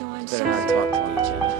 I'm Better not talk to each other.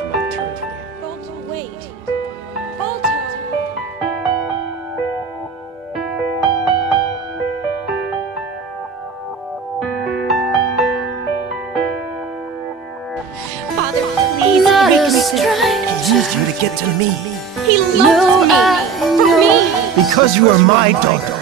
I'm gonna for you. Balto, wait. Balto! Father, please Not make a me stranger. Needs you to get to me. He No, loves me. I For me. Because you are my daughter.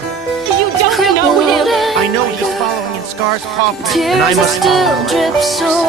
You don't know him. I know he's following in Scar's paw and I must still follow. drip so You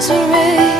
misery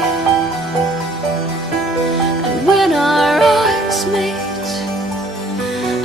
And when our eyes meet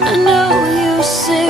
I know you see